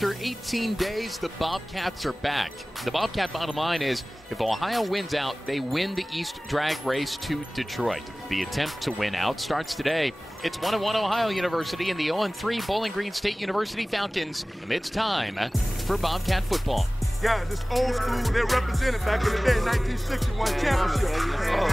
After 18 days, the Bobcats are back. The Bobcat bottom line is if Ohio wins out, they win the East drag race to Detroit. The attempt to win out starts today. It's 1 1 Ohio University and the 0 3 Bowling Green State University Falcons. And it's time for Bobcat football. Yeah, this old school they represented back in the day, 1961 championship.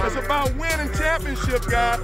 It's about winning championship, guys.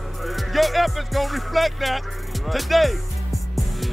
Your efforts gonna reflect that today.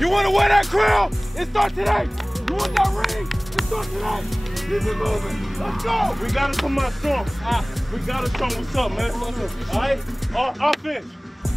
You wanna wear that crown? It starts today. You want that ring? It starts today. Keep it moving. Let's go. We gotta come out strong. Ah, we gotta show what's up, man. All right? Uh, offense.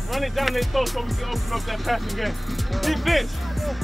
Run it down their throat so we can open up that passing game. Defense.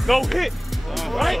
Go hit. All right?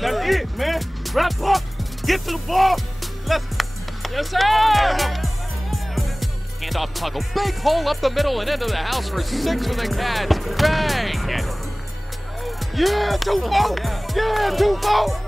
That's it, man. Wrap up. Get to the ball. Let's. Yes, sir. Handoff Tuggle. Big hole up the middle and into the house for six for the Cats. Bang! Yeah, two four. Yeah, two four.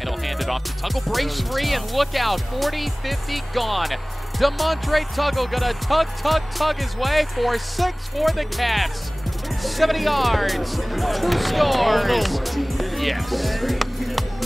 And he'll hand it off to Tuggle. Brace free and look out. 40 50 gone. De'Montre Tuggle gonna tug, tug, tug his way for six for the Cats. 70 yards, two scores. Yes.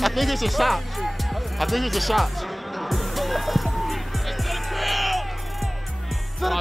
I think it's a shot. I think it's a shot.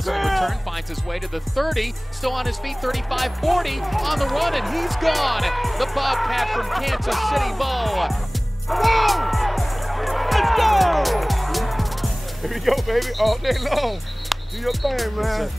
Possible return finds his way to the 30, still on his feet, 35 40 on the run, and he's gone. The Bobcat from Kansas City Mo. Let's go. Here we go, baby, all day long. Do your thing, man.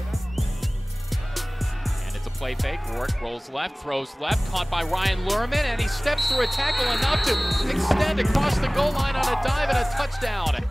And it's a play fake. Rourke rolls left, throws left, caught by Ryan Luehrman, and he steps through a tackle enough to extend across the goal line on a dive and a touchdown.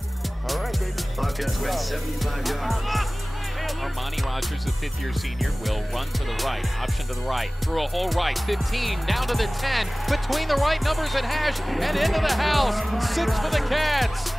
All right, baby. Bobcats went 75 yards. Armani Rogers, the fifth year senior, will run to the right. Option to the right. Through a hole right. 15, down to the 10. Between the right numbers and hash and into the house. Six for the Cats.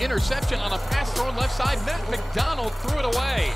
Interception on a pass thrown left side. Matt McDonald threw it away.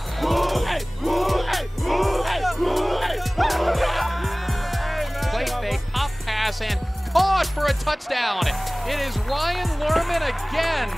Play fake, pop pass, and caught for a touchdown. It is Ryan Luehrman again.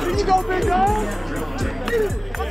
Here you go, big dog.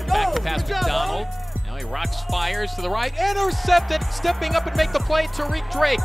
Back to pass McDonald. Now he rocks, fires to the right, intercepted, stepping up and make the play, Tariq Drake.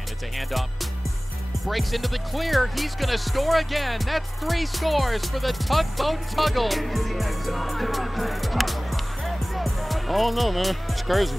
And it's a handoff. Breaks into the clear. He's going to score again. That's three scores for the Tugboat Tuggle. I don't know, man. It's crazy.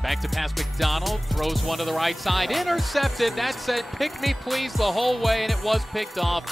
Back to pass McDonald, throws one to the right side, intercepted. That said, pick me please the whole way, and it was picked off.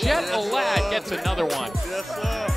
Jett Elad gets another one.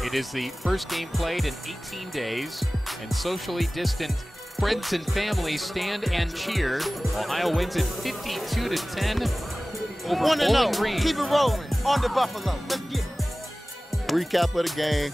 It is the first game played in 18 days, and socially distant friends and family stand and cheer. Ohio wins it 52 to 10 over One Bowling know. Green. Keep it rolling on the Buffalo. Let's get it. Recap of the game.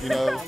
You know,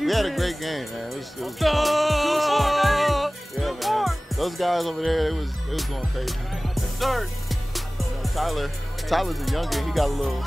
we had a great game, man. It was, it was, yeah, man. Those guys over there, it was it was going crazy. Sir. You know, Tyler, Tyler's a youngin. He got a little,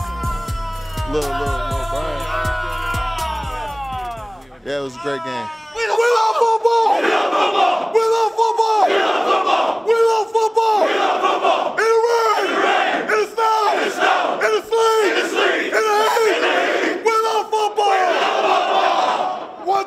little, little, little burn. Yeah, it was a great game. We love football. We love football. We love football. We love football. We love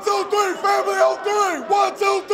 two, three, family on three. One, two, three.